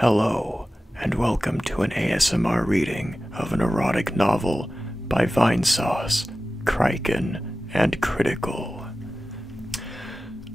Hello, and welcome to an ASMR reading of an erotic novel by Vinesauce, Criken, and Cr1TiKaL.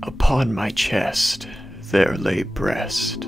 Upon my chest there lay breast.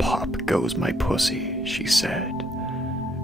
Pop goes my pussy, she said.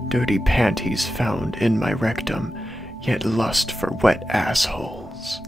Dirty panties found in my rectum, yet lust for wet assholes.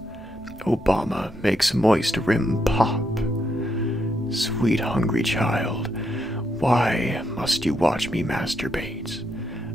Obama makes moist rim pop. Sweet hungry child, why must you watch me masturbate?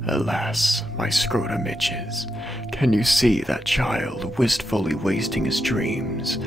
Alas, my scrotum itches. Can you see that child wistfully wasting his dreams?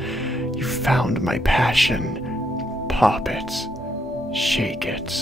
You found my passion. Pop it, shake it,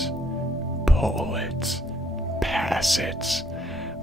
pull it, pass it.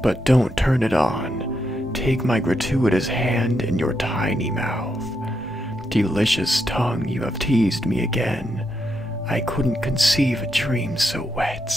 But don't turn it on. Take my gratuitous hand in your tiny mouth. Delicious tongue, you have teased me again. I couldn't conceive a dream so wet.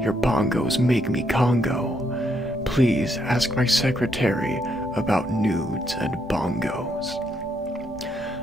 Your bongos make me Congo. Please ask my secretary about nudes and bongos.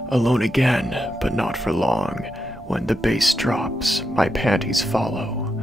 Alone again, but not for long. When the bass drops, my panties follow.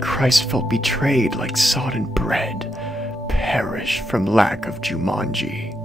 Christ felt betrayed like sodden bread, perish from lack of Jumanji.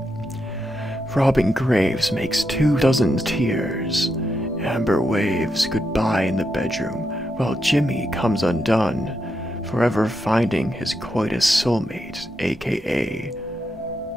Robbing graves makes two dozen tears. Amber waves goodbye in the bedroom while Jimmy comes undone, forever finding his coitus soulmate, aka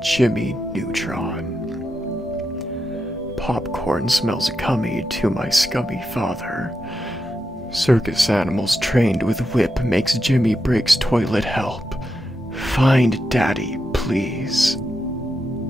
Jimmy Neutron. Popcorn smells cummy to my scummy father. Circus animals trained with whip makes Jimmy Briggs toilet help. Find Daddy, please.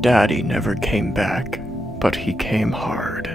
Daddy never came back, but he came hard.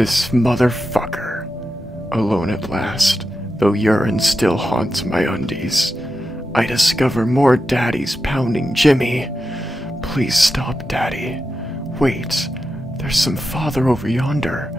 This motherfucker. Alone at last, though urine still haunts my undies. I discover more daddies pounding Jimmy. Please stop, Daddy. Wait, there's some father over yonder.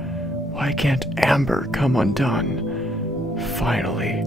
Why can't Amber come undone? Finally,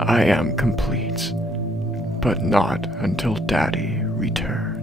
I am complete. But not until Daddy returns.